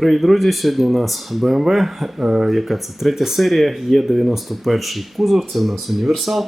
Привіт, друзі! Сьогодні у нас BMW, е, яка це третя серія, є 91 кузов, це у нас універсал.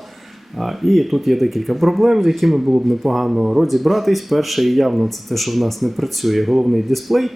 І тут є декілька проблем, з якими було б непогано розібратись. Перше і явно це те, що в нас не працює головний дисплей.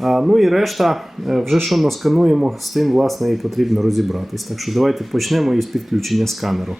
Ну і решта, е, вже що наскануємо, з тим власне і потрібно розібратись. Так що давайте почнемо із підключення сканеру.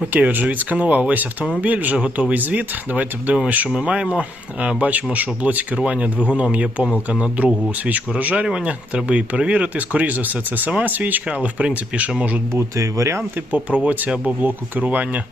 Окей, отже, відсканував весь автомобіль, вже готовий звіт. Давайте подивимося, що ми маємо. Е, Бачимо, що в блоці керування двигуном є помилка на другу свічку розжарювання. Треба її перевірити. Скоріше за все, це сама свічка, але в принципі ще можуть бути варіанти по проводці або блоку керування.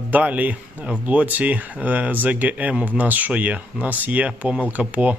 Далі в блоці е, ZGM в нас що є? У нас є помилка по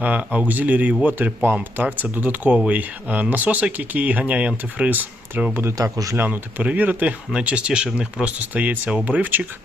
е, Auxiliary Water Pump. Так? Це додатковий е, насосик, який ганяє антифриз. Треба буде також глянути, перевірити. Найчастіше в них просто стається обривчик.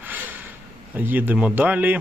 Їдемо далі.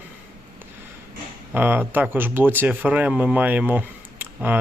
Також в блоці FRM ми маємо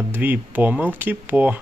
дві помилки по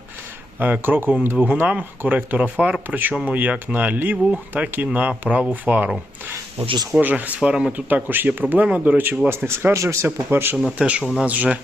е, кроковим двигунам коректора фар, причому як на ліву, так і на праву фару. Отже, схоже, з фарами тут також є проблема. До речі, власник скаржився. По-перше, на те, що в нас вже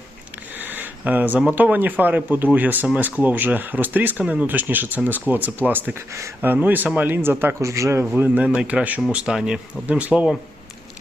е, заматовані фари. По-друге, саме скло вже розтріскане, ну точніше, це не скло, це пластик. Е, Ну і сама лінза також вже в не найкращому стані. Одним словом.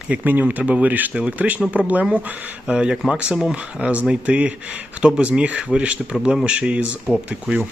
Як мінімум, треба вирішити електричну проблему, е, як максимум знайти, хто би зміг вирішити проблему ще і з оптикою.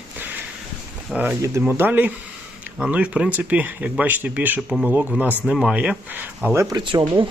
Їдемо далі. А ну і в принципі, як бачите, більше помилок в нас немає. Але при цьому,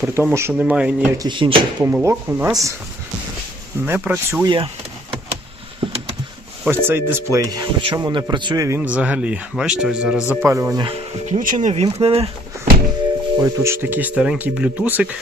при тому, що немає ніяких інших помилок, у нас не працює ось цей дисплей. Причому не працює він взагалі. Бачите, ось зараз запалювання включене, вімкнене. Ой, тут ж такий старенький блютусик.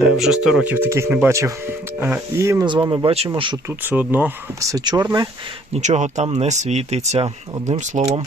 Е, Вже 100 років таких не бачив. Е, І ми з вами бачимо, що тут все одно все чорне, нічого там не світиться. Одним словом,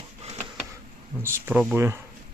спробую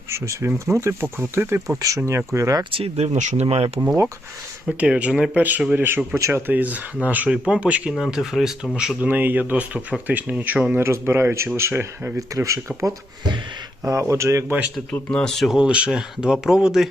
щось вімкнути, покрутити, поки що ніякої реакції. Дивно, що немає помилок. Окей, отже, найперше вирішив почати із нашої помпочки на антифриз, тому що до неї є доступ, фактично нічого не розбираючи, лише відкривши капот. Отже, як бачите, тут у нас всього лише два проводи: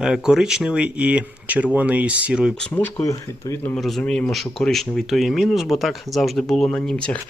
е, коричневий і червоний із сірою смужкою. Відповідно, ми розуміємо, що коричневий то є мінус, бо так завжди було на німцях.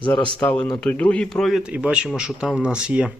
Зараз стали на той другий провід і бачимо, що там в нас є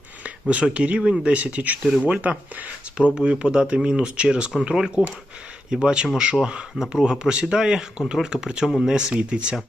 високий рівень 10,4 вольта. Спробую подати мінус через контрольку. І бачимо, що напруга просідає, контролька при цьому не світиться.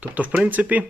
Тобто, в принципі,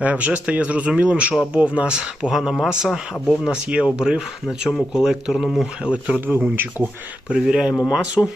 е, вже стає зрозумілим, що або в нас погана маса, або в нас є обрив на цьому колекторному електродвигунчику. Перевіряємо масу,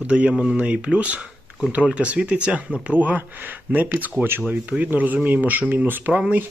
подаємо на неї плюс. Контролька світиться, напруга не підскочила. Відповідно, розуміємо, що мінус справний.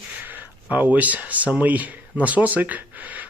А ось самий насосик,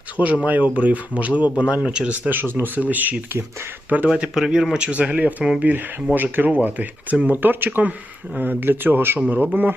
схоже, має обрив. Можливо, банально через те, що зносили щітки. Тепер давайте перевіримо, чи взагалі автомобіль може керувати цим моторчиком. Е, Для цього що ми робимо?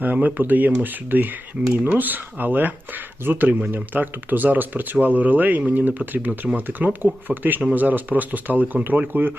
Е, Ми подаємо сюди мінус, але з утриманням. Так? Тобто зараз працювало реле і мені не потрібно тримати кнопку. Фактично, ми зараз просто стали контролькою,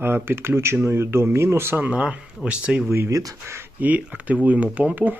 е, підключеною до мінуса на ось цей вивід. І активуємо помпу.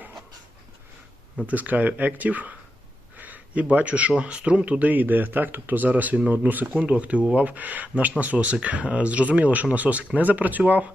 Натискаю Active. І бачу, що струм туди йде. Так? Тобто зараз він на одну секунду активував наш насосик. Е, Зрозуміло, що насосик не запрацював,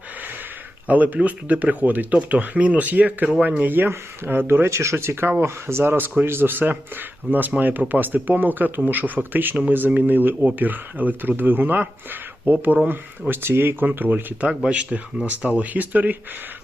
але плюс туди приходить. Тобто мінус є, керування є. Е, До речі, що цікаво, зараз, скоріш за все, в нас має пропасти помилка, тому що фактично ми замінили опір електродвигуна опором ось цієї контрольки. Так, бачите, у нас стало history,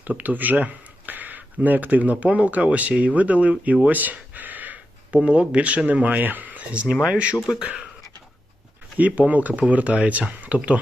тобто вже неактивна помилка. Ось я її видалив, і ось помилок більше немає. Знімаю щупик. І помилка повертається. Тобто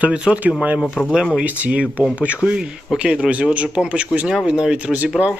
100% маємо проблему із цією помпочкою. Окей, друзі, отже, помпочку зняв і навіть розібрав.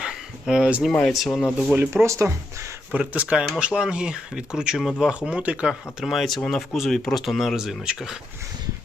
Е, Знімається вона доволі просто. Перетискаємо шланги, відкручуємо два хомутика, а тримається вона в кузові просто на резиночках.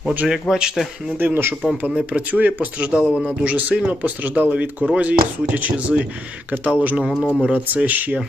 Отже, як бачите, не дивно, що помпа не працює. Постраждала вона дуже сильно, постраждала від корозії, судячи з каталожного номера, це ще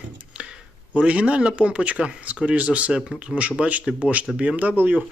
оригінальна помпочка, скоріш за все, ну, тому що бачите, Bosch та BMW.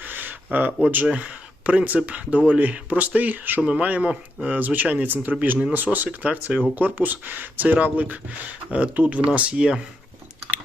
Отже, принцип доволі простий. Що ми маємо? Е, Звичайний центробіжний насосик, так, це його корпус, цей равлик. Е, Тут в нас є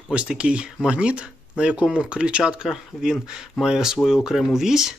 ось такий магніт. на якому крильчатка, він має свою окрему вісь.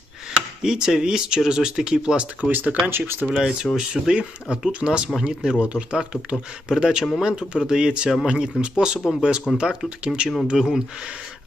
І ця вісь через ось такий пластиковий стаканчик вставляється ось сюди, а тут в нас магнітний ротор. Так? Тобто передача моменту передається магнітним способом, без контакту. Таким чином двигун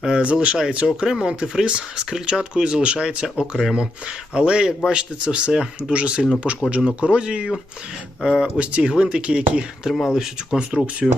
залишається окремо, антифриз з крильчаткою залишається окремо. Але, як бачите, це все дуже сильно пошкоджено корозією. Е, ось ці гвинтики, які тримали всю цю конструкцію,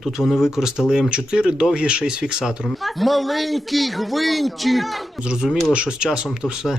тут вони використали М4, довгі ще й з фіксатором. Маленький гвинтик. Зрозуміло, що з часом то все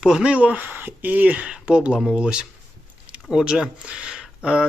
погнило і пообламувалось. Отже, е,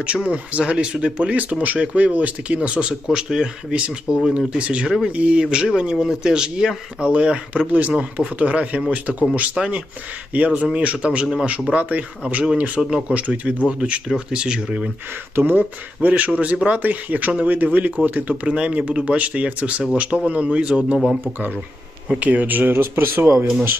чому взагалі сюди поліз? Тому що, як виявилось, такий насосик коштує 8,5 тисяч гривень. І вживані вони теж є, але приблизно по фотографіям ось в такому ж стані. Я розумію, що там вже нема що брати, а вживані все одно коштують від 2 до 4 тисяч гривень. Тому вирішив розібрати. Якщо не вийде вилікувати, то принаймні буду бачити, як це все влаштовано. Ну і заодно вам покажу. Окей, отже, розпресував я наш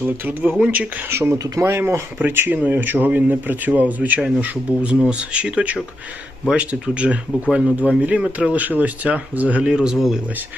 електродвигунчик. Що ми тут маємо? Причиною, чого він не працював, звичайно, що був знос щіточок. Бачите, тут же буквально 2 мм лишилось, ця взагалі розвалилась.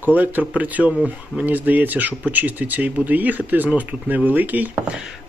Колектор при цьому, мені здається, що почиститься і буде їхати. Знос тут невеликий.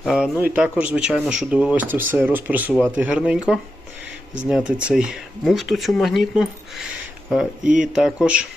Ну і також, звичайно, що довелося це все розпресувати гарненько. Зняти цей муфту цю магнітну. І також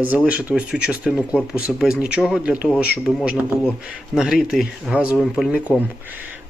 залишити ось цю частину корпуса без нічого, для того, щоб можна було нагріти газовим пальником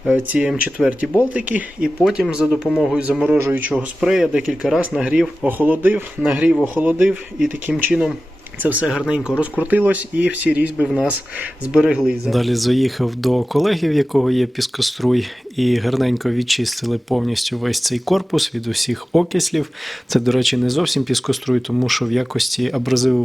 е, ці М4 болтики, і потім за допомогою заморожуючого спрея декілька разів нагрів, охолодив, нагрів, охолодив, і таким чином. Це все гарненько розкрутилось, і всі різьби в нас збереглись. Далі заїхав до колеги, в якого є піскоструй, і гарненько відчистили повністю весь цей корпус від усіх окислів. Це, до речі, не зовсім піскоструй, тому що в якості абразиву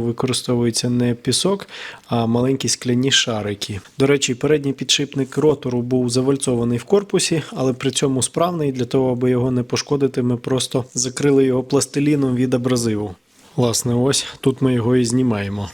використовується не пісок, а маленькі скляні шарики. До речі, передній підшипник ротору був завальцований в корпусі, але при цьому справний. Для того, аби його не пошкодити, ми просто закрили його пластиліном від абразиву. Власне, ось тут ми його і знімаємо.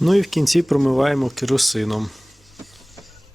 Ну і в кінці промиваємо керосином.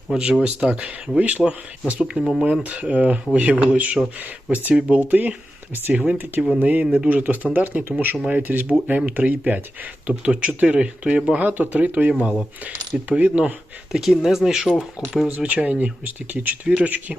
Отже, ось так вийшло. Наступний момент е, виявилось, що ось ці болти, ось ці гвинтики, вони не дуже то стандартні, тому що мають різьбу М3,5. Тобто 4 то є багато, 3 то є мало. Відповідно, такі не знайшов, купив звичайні ось такі четвірочки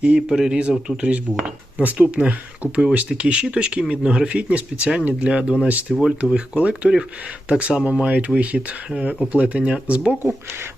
і перерізав тут різьбу. Наступне купив ось такі щіточки, міднографітні, спеціальні для 12-вольтових колекторів. Так само мають вихід е, оплетення з боку.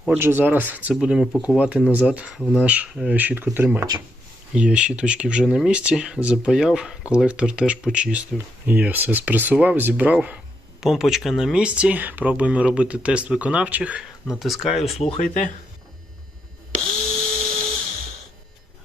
Отже, зараз це будемо пакувати назад в наш е, щіткотримач. Є щіточки вже на місці, запаяв, колектор теж почистив. Є, все спресував, зібрав. Помпочка на місці. Пробуємо робити тест виконавчих. Натискаю, слухайте.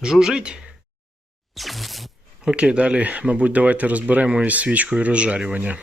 Жужить. Окей, далі, мабуть, давайте розберемо із свічкою розжарювання.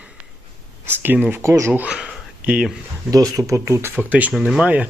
Скинув кожух і доступу тут фактично немає.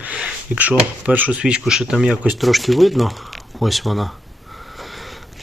Якщо першу свічку ще там якось трошки видно, ось вона,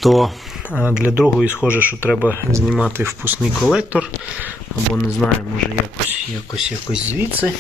то е, для другої схоже, що треба знімати впускний колектор. Або не знаю, може якось, якось, якось звідси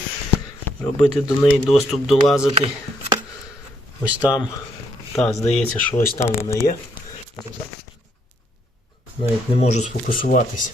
робити до неї доступ, долазити. Ось там. Так, здається, що ось там вона є. Навіть не можу сфокусуватись.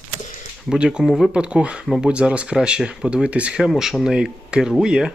Будь-якому випадку, мабуть, зараз краще подивитись схему, що нею керує,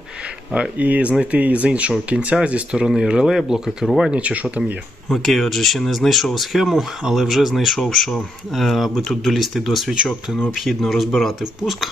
і знайти її з іншого кінця, зі сторони реле, блока керування чи що там є. Окей, отже, ще не знайшов схему, але вже знайшов, що е, аби тут долізти до свічок, то необхідно розбирати впуск.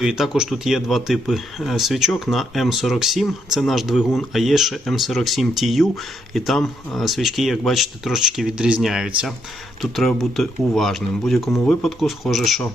І також тут є два типи е, свічок на М47, це наш двигун, а є ще М47TU, і там е, свічки, як бачите, трошечки відрізняються. Тут треба бути уважним. В будь-якому випадку, схоже, що е,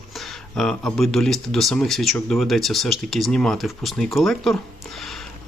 аби долізти до самих свічок, доведеться все ж таки знімати впускний колектор.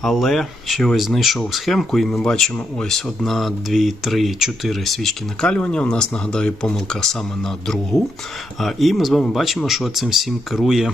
Але ще ось знайшов схемку, і ми бачимо ось одна, дві, три, чотири свічки накалювання. У нас нагадаю помилка саме на другу. І ми з вами бачимо, що цим всім керує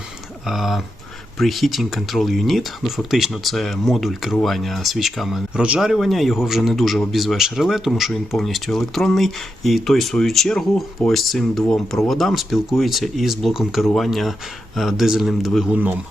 Preheating Control Unit. Ну, фактично, це модуль керування свічками розжарювання. Його вже не дуже обізвеш реле, тому що він повністю електронний. І той, в свою чергу, по ось цим двом проводам спілкується із блоком керування е, дизельним двигуном.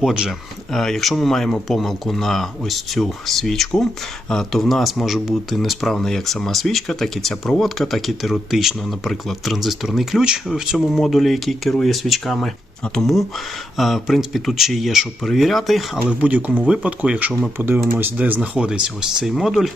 Отже, е, якщо ми маємо помилку на ось цю свічку, е, то в нас може бути несправна як сама свічка, так і ця проводка, так і теоретично, наприклад, транзисторний ключ в цьому модулі, який керує свічками. А тому, е, в принципі, тут ще є що перевіряти, але в будь-якому випадку, якщо ми подивимось, де знаходиться ось цей модуль,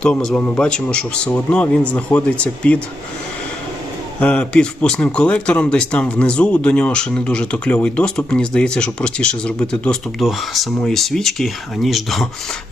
то ми з вами бачимо, що все одно він знаходиться під під впускним колектором, десь там внизу. До нього ще не дуже то кльовий доступ. Мені здається, що простіше зробити доступ до самої свічки, аніж до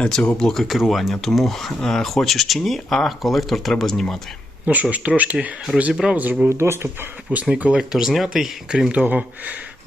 е, цього блока керування. Тому е, хочеш чи ні, а колектор треба знімати. Ну що ж, трошки розібрав, зробив доступ, впускний колектор знятий. Крім того,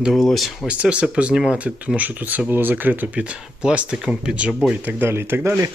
довелось ось це все познімати, тому що тут все було закрито під пластиком, під жабо і так далі. і так далі.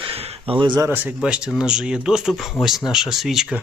Але зараз, як бачите, у нас вже є доступ. Ось наша свічка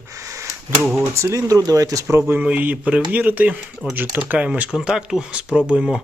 другого циліндру. Давайте спробуємо її перевірити. Отже, торкаємось контакту, спробуємо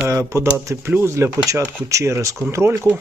е, подати плюс для початку через контрольку.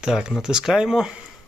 Так, натискаємо.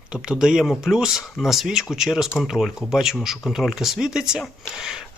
Тобто даємо плюс на свічку через контрольку. Бачимо, що контролька світиться.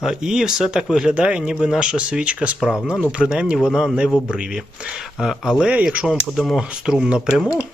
е, І все так виглядає, ніби наша свічка справна. Ну, принаймні, вона не в обриві. Е, Але якщо ми подамо струм напряму,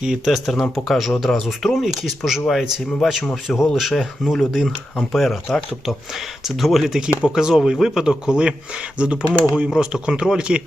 і тестер нам покаже одразу струм, який споживається, і ми бачимо всього лише 0,1 ампера. Так? Тобто це доволі такий показовий випадок, коли за допомогою просто контрольки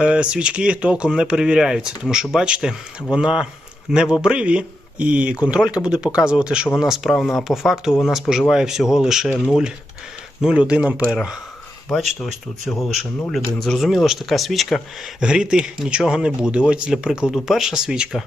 е, свічки толком не перевіряються. Тому що, бачите, вона не в обриві, і контролька буде показувати, що вона справна, а по факту вона споживає всього лише 0,1 ампера. Бачите, ось тут всього лише 0,1. Зрозуміло, що така свічка гріти нічого не буде. Ось для прикладу, перша свічка.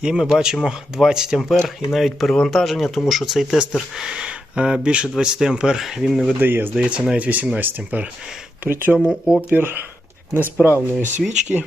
І ми бачимо 20 ампер і навіть перевантаження, тому що цей тестер е, більше 20 ампер він не видає. Здається, навіть 18 ампер. При цьому опір несправної свічки.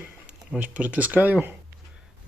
Ось притискаю.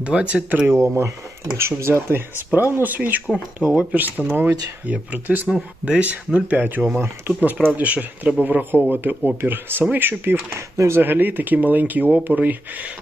23 Ома. Якщо взяти справну свічку, то опір становить, я притиснув, десь 0,5 Ома. Тут насправді ще треба враховувати опір самих щупів. Ну і взагалі такі маленькі опори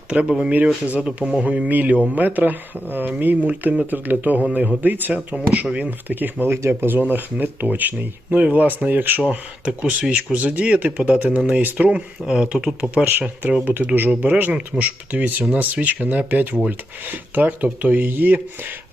треба вимірювати за допомогою міліометра. Е, Мій мультиметр для того не годиться, тому що він в таких малих діапазонах не точний. Ну і власне, якщо таку свічку задіяти, подати на неї струм, е, то тут, по-перше, треба бути дуже обережним, тому що подивіться, у нас свічка на 5 вольт. Так, тобто її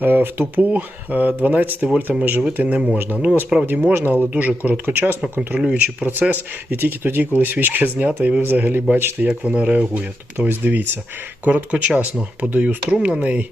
е, в тупу е, 12 вольтами живити не можна. Ну насправді можна, але дуже короткочасно, контролюючи процес, і тільки тоді, коли свічка знята, і ви взагалі бачите, як вона реагує. Тобто, ось дивіться, короткочасно подаю струм на неї,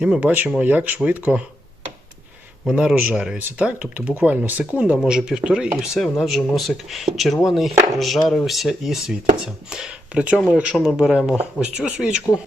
і ми бачимо, як швидко вона розжарюється. Так? Тобто буквально секунда, може півтори, і все, у нас вже носик червоний розжарився і світиться. При цьому, якщо ми беремо ось цю свічку,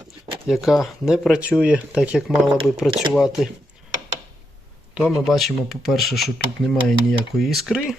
яка не працює так, як мала би працювати, то ми бачимо, по-перше, що тут немає ніякої іскри.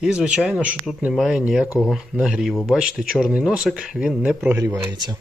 І, звичайно, що тут немає ніякого нагріву. Бачите, чорний носик він не прогрівається.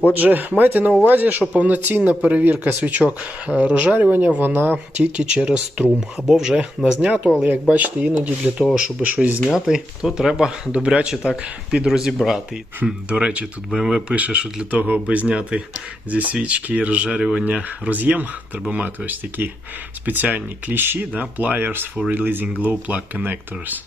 Отже, майте на увазі, що повноцінна перевірка свічок е, розжарювання вона тільки через струм або вже на знято, але як бачите, іноді для того, щоб щось зняти, то треба добряче так підрозібрати. До речі, тут BMW пише, що для того, аби зняти зі свічки розжарювання роз'єм, треба мати ось такі спеціальні кліщі, да? pliers for releasing glow plug connectors.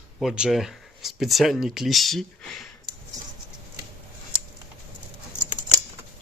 Отже, спеціальні кліщі.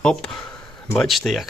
Оп, бачите як.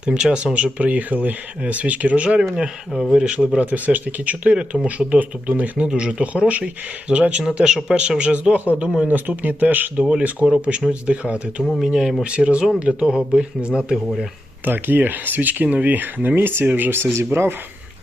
Тим часом вже приїхали е, свічки розжарювання. Е, Вирішили брати все ж таки 4, тому що доступ до них не дуже то хороший. Зважаючи на те, що перша вже здохла, думаю, наступні теж доволі скоро почнуть здихати. Тому міняємо всі разом для того, аби не знати горя. Так, є свічки нові на місці, я вже все зібрав.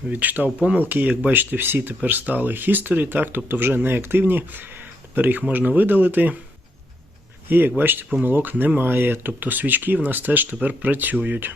Відчитав помилки, як бачите, всі тепер стали history, так, тобто вже не активні. Їх можна видалити. І як бачите, помилок немає. Тобто свічки в нас теж тепер працюють.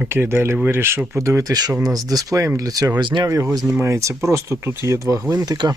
Окей, далі вирішив подивитися, що в нас з дисплеєм. Для цього зняв його, знімається просто. Тут є два гвинтика.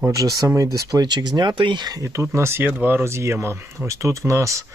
Отже, самий дисплейчик знятий, і тут у нас є два роз'єма. Ось тут в нас,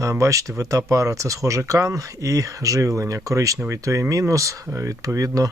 е, бачите, вита пара це схоже кан і живлення. Коричневий то є мінус. е, Відповідно,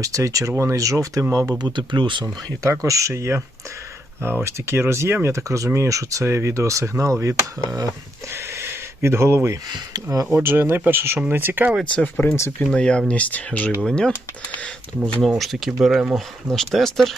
ось цей червоний з жовтим мав би бути плюсом. І також ще є ось такий роз'єм. Я так розумію, що це відеосигнал від, е, від голови. Отже, найперше, що мене цікавить, це в принципі наявність живлення. Тому знову ж таки беремо наш тестер.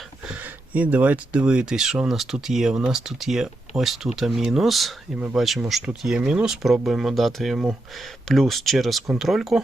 І давайте дивитись, що в нас тут є. У нас тут є ось тут мінус. І ми бачимо, що тут є мінус. Пробуємо дати йому плюс через контрольку.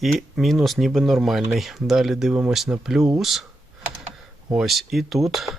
І мінус ніби нормальний. Далі дивимось на плюс. Ось. І тут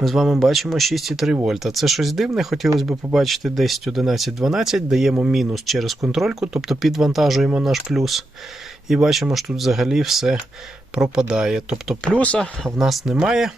ми з вами бачимо 6,3 вольта. Це щось дивне. Хотілося б побачити 10, 11, 12. Даємо мінус через контрольку, тобто підвантажуємо наш плюс. І бачимо, що тут взагалі все пропадає. Тобто плюса в нас немає.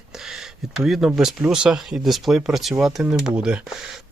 Відповідно, без плюса і дисплей працювати не буде.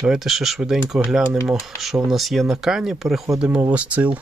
Давайте ще швиденько глянемо, що в нас є на кані. Переходимо в осцил.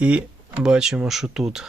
І бачимо, що тут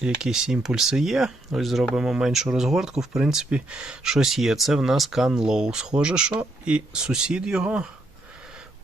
якісь імпульси є. Ось зробимо меншу розгортку. В принципі, щось є. Це в нас can low. Схоже, що. І сусід його.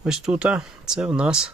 Ось тут. Це в нас.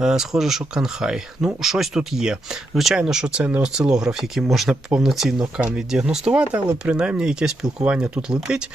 е, Схоже, що high. Ну, щось тут є. Звичайно, що це не осцилограф, яким можна повноцінно кан віддіагностувати, але принаймні якесь спілкування тут летить.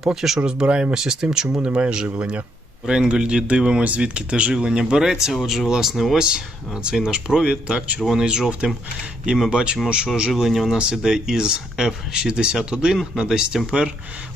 Поки що розбираємося з тим, чому немає живлення. В Рейнгольді дивимося, звідки те живлення береться. Отже, власне, ось цей наш провід, так, червоний з жовтим. І ми бачимо, що живлення у нас іде із F61 на 10 А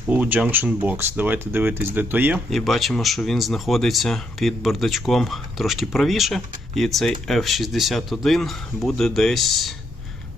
у Junction Box. Давайте дивитись, де то є. І бачимо, що він знаходиться під бардачком трошки правіше. І цей F61 буде десь.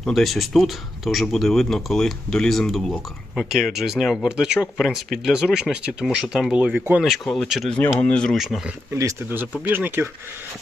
Ну, десь ось тут, то вже буде видно, коли доліземо до блока. Окей, отже, зняв бардачок, в принципі, для зручності, тому що там було віконечко, але через нього незручно лізти до запобіжників.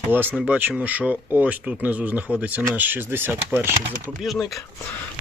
Власне, бачимо, що ось тут внизу знаходиться наш 61-й запобіжник.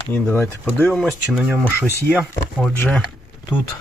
І давайте подивимось, чи на ньому щось є. Отже, тут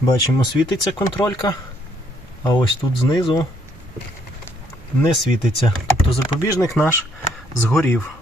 бачимо, світиться контролька, а ось тут знизу не світиться. Тобто запобіжник наш згорів.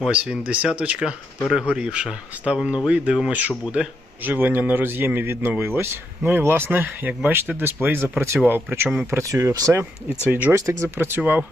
Ось він, десяточка перегорівша. Ставимо новий, дивимось, що буде. Живлення на роз'ємі відновилось. Ну і власне, як бачите, дисплей запрацював. Причому працює все. І цей джойстик запрацював.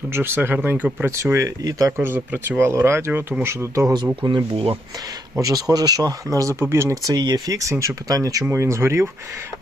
Тут же все гарненько працює. І також запрацювало радіо, тому що до того звуку не було. Отже, схоже, що наш запобіжник це і є фікс. Інше питання, чому він згорів.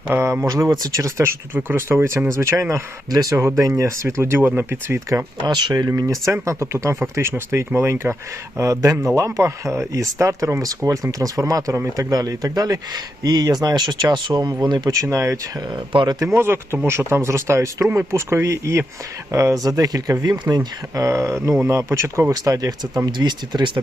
А, можливо, це через те, що тут використовується незвичайна для сьогодення світлодіодна підсвітка, а ще люмінесцентна, тобто там фактично стоїть маленька е, денна лампа е, із стартером, високовольтним трансформатором і так далі. І так далі. І я знаю, що з часом вони починають е, парити мозок, тому що там зростають струми пускові, і е, за декілька вімкнень, е, ну на початкових стадіях це там 200, 300,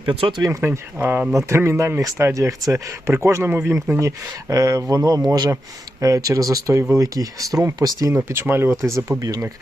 500 вімкнень, а на термінальних стадіях це при кожному вімкненні е, воно може е, через ось той великий струм постійно підшмалювати запобіжник.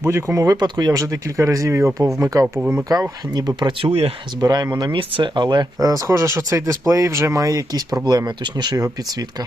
В будь-якому випадку я вже декілька разів його повмикав, повимикав, ніби працює, збираємо на місце, але схоже, що цей дисплей вже має якісь проблеми, точніше його підсвітка.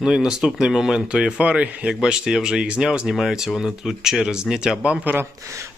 Ну і наступний момент тої фари. Як бачите, я вже їх зняв. Знімаються вони тут через зняття бампера.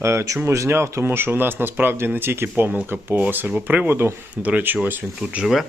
Е, Чому зняв? Тому що в нас насправді не тільки помилка по сервоприводу. До речі, ось він тут живе.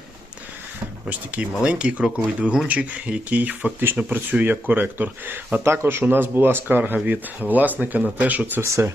Ось такий маленький кроковий двигунчик, який фактично працює як коректор. А також у нас була скарга від власника на те, що це все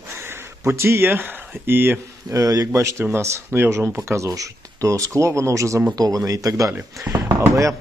потіє. І е, як бачите, у нас, ну я вже вам показував, що то скло воно вже замотоване і так далі. Але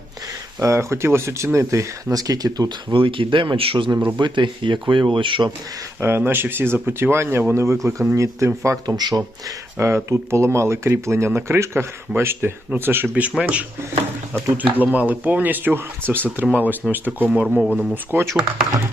хотілося оцінити, наскільки тут великий демедж, що з ним робити. Як виявилось, що е, наші всі запотівання вони викликані тим фактом, що е, тут поламали кріплення на кришках. Бачите, ну це ще більш-менш. А тут відламали повністю. Це все трималось на ось такому армованому скотчу.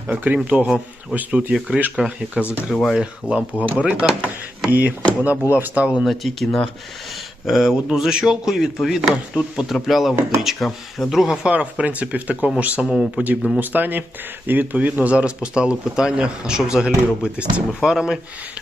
Е, Крім того, ось тут є кришка, яка закриває лампу габарита. І вона була вставлена тільки на е, одну защолку, і відповідно тут потрапляла водичка. Друга фара, в принципі, в такому ж самому подібному стані. І відповідно зараз постало питання, а що взагалі робити з цими фарами.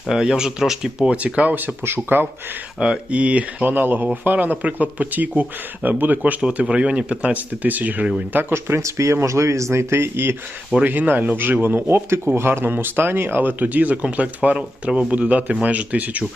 Е, Я вже трошки поцікавився, пошукав. Е, І аналогова фара, наприклад, по тіку, е, буде коштувати в районі 15 тисяч гривень. Також, в принципі, є можливість знайти і оригінально вживану оптику в гарному стані, але тоді за комплект фар треба буде дати майже тисячу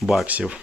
баксів.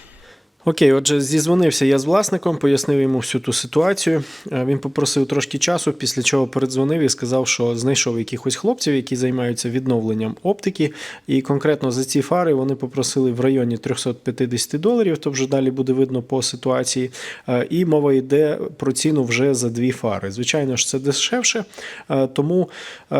Окей, отже, зізвонився я з власником, пояснив йому всю ту ситуацію. Е, Він попросив трошки часу, після чого передзвонив і сказав, що знайшов якихось хлопців, які займаються відновленням оптики. І конкретно за ці фари вони попросили в районі 350 доларів, то вже далі буде видно по ситуації. Е, І мова йде про ціну вже за дві фари. Звичайно ж, це дешевше. Е, Тому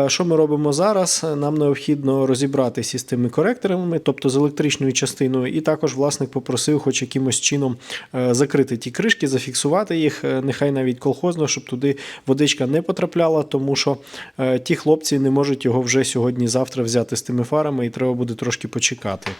що ми робимо зараз? Нам необхідно розібратися з тими коректорами, тобто з електричною частиною, і також власник попросив, хоч якимось чином е, закрити ті кришки, зафіксувати їх, е, нехай навіть колхозно, щоб туди водичка не потрапляла, тому що е, ті хлопці не можуть його вже сьогодні-завтра взяти з тими фарами, і треба буде трошки почекати.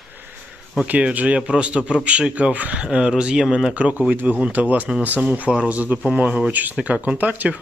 Окей, отже, я просто пропшикав роз'єми на кроковий двигун та власне на саму фару за допомогою очисника контактів.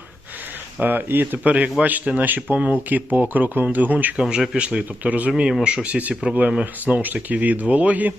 І тепер, як бачите, наші помилки по кроковим двигунчикам вже пішли. Тобто розуміємо, що всі ці проблеми знову ж таки від вологі.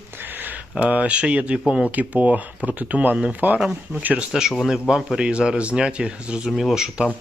Е, Ще є дві помилки по протитуманним фарам. Ну, через те, що вони в бампері і зараз зняті, зрозуміло, що там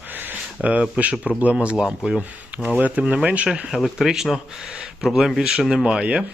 е, пише проблема з лампою. Але тим не менше, електрично проблем більше немає.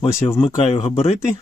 Ось я вмикаю габарити.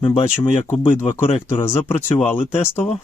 Ми бачимо, як обидва коректора запрацювали тестово.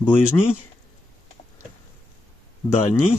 Ближній. Дальній.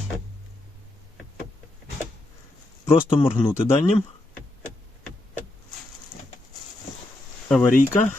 Просто моргнути дальнім. Аварійка.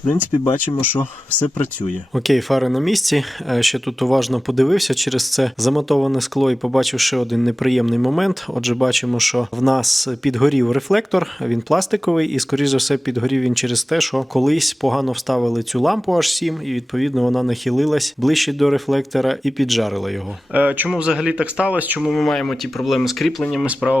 В принципі, бачимо, що все працює. Окей, фари на місці. Е, Ще тут уважно подивився через це замотоване скло і побачив ще один неприємний момент. Отже, бачимо, що в нас підгорів рефлектор, він пластиковий, і, скоріш за все, підгорів він через те, що колись погано вставили цю лампу H7, і відповідно вона нахилилась ближче до рефлектора і піджарила його. Е, Чому взагалі так сталося? Чому ми маємо ті проблеми з кріпленнями? Справа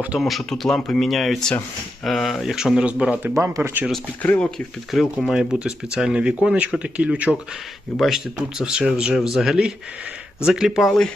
в тому, що тут лампи міняються, е, якщо не розбирати бампер через підкрилок, і в підкрилку має бути спеціальне віконечко, такий лючок. Як бачите, тут це все вже взагалі закліпали.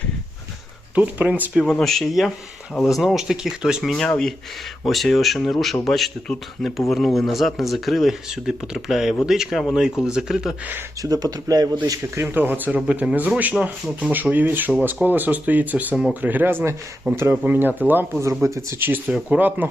Тут, в принципі, воно ще є, але знову ж таки хтось міняв і ось я його ще не рушив. Бачите, тут не повернули назад, не закрили. Сюди потрапляє водичка, воно і коли закрито, сюди потрапляє водичка. Крім того, це робити незручно, ну тому що уявіть, що у вас колесо стоїть, це все мокре, грязне. Вам треба поміняти лампу, зробити це чисто і акуратно.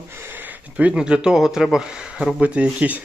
Відповідно, для того треба робити якісь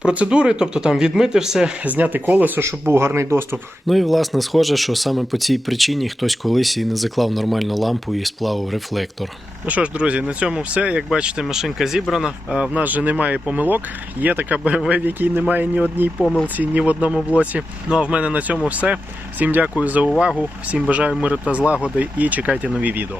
процедури, тобто там відмити все, зняти колесо, щоб був гарний доступ. Ну і власне схоже, що саме по цій причині хтось колись і не заклав нормальну лампу і сплавив рефлектор. Ну що ж, друзі, на цьому все. Як бачите, машинка зібрана. А, В нас же немає помилок. Є така BMW, в якій немає ні одній помилці, ні в одному блоці. Ну а в мене на цьому все. Всім дякую за увагу, всім бажаю миру та злагоди і чекайте нові відео.